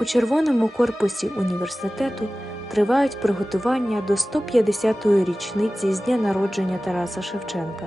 У червоному корпусі університету тривають приготування до 150-ї річниці з дня народження Тараса Шевченка.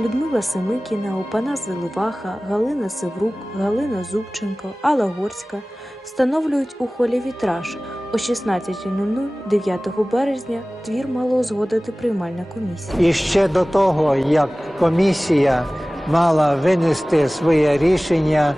Людмила Семикіна, Опанас Заливаха, Галина Севрук, Галина Зубченко, Алла Горська встановлюють у холі вітраж. О 16.00 9 березня твір мала узгодити приймальна комісія. І ще до того, як комісія мала винести своє рішення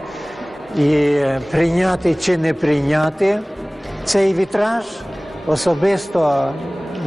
і прийняти чи не прийняти цей вітраж, особисто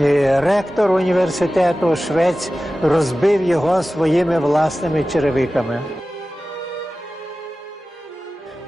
е, ректор університету Швець розбив його своїми власними черевиками.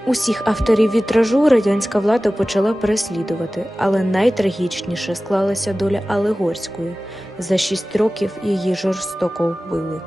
Усіх авторів вітражу радянська влада почала переслідувати, але найтрагічніше склалася доля Алегорської. За шість років її жорстоко вбили.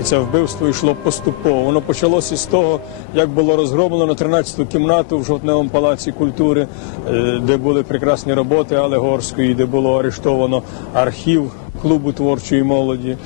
І це вбивство йшло поступово. Воно почалося з того, як було розгромлено 13-ту кімнату в Жовтневому палаці культури, е, де були прекрасні роботи Алегорської, де було арештовано архів клубу творчої молоді.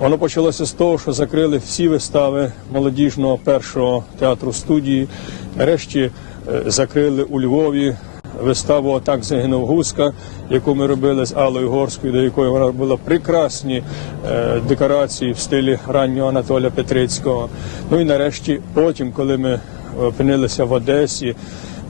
Воно почалося з того, що закрили всі вистави молодіжного першого театру студії. Нарешті е, закрили у Львові виставу Отак загинув Гуска, яку ми робили з Аллою Горською, до якої вона була прекрасні е, декорації в стилі раннього Анатолія Петрицького. Ну і нарешті, потім, коли ми опинилися в Одесі,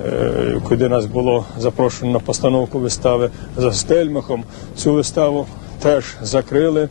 е, куди нас було запрошено на постановку вистави за Стельмахом, цю виставу теж закрили,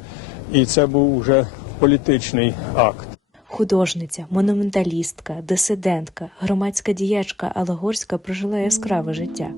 і це був вже політичний акт. Художниця, монументалістка, дисидентка, громадська діячка Алегорська прожила яскраве життя.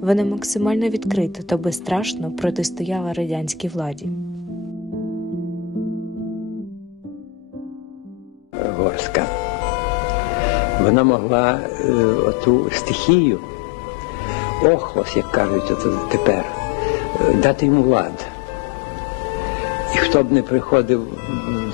Вона максимально відкрито та безстрашно протистояла радянській владі. Горська. Вона могла е, оту стихію, охлос, як кажуть ото тепер, е, дати йому лад. І хто б не приходив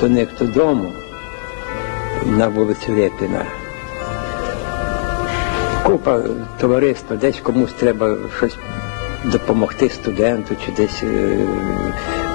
до них додому на вулицю Репіна, купа товариства, десь комусь треба щось допомогти студенту чи десь е,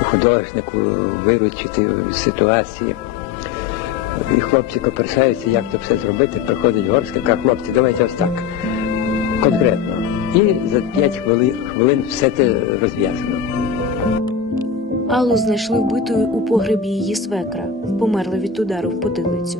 художнику виручити ситуації. І хлопці коперсаються, як то все зробити. Приходить горська, каже, хлопці, давайте ось так. Конкретно. І за 5 хвилин, хвилин все це розв'язано. Аллу знайшли вбитою у погребі її свекра, померла від удару в потилицю.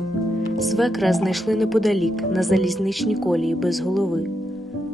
Свекра знайшли неподалік на залізничній колії без голови.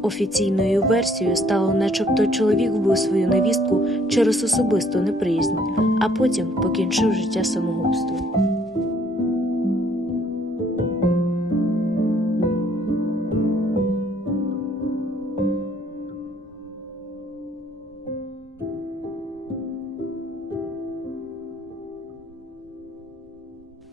Офіційною версією стало, начебто чоловік вбив свою невістку через особисту неприязнь, а потім покінчив життя самогубством.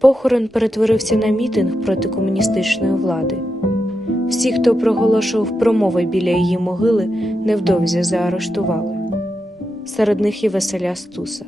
Похорон перетворився на мітинг проти комуністичної влади. Всі, хто проголошував промови біля її могили, невдовзі заарештували. Серед них і Василя Стуса.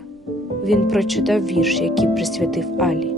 Він прочитав вірш, який присвятив Алі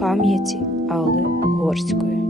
пам'яті Алли Горської.